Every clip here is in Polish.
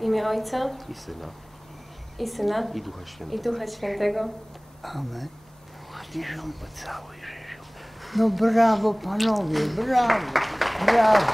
imię Ojca i Syna i Syna i Ducha Świętego. I Ducha Świętego. Amen. Chodzisz po całej Rzeszu. No brawo panowie, brawo, brawo.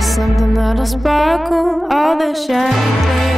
something that'll sparkle all the shiny things.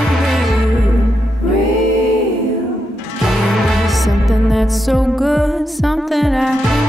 so good, something I.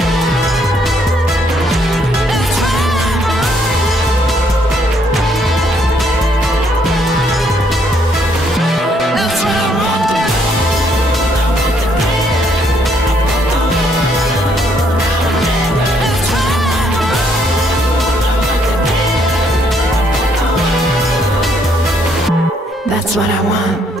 That's what I want.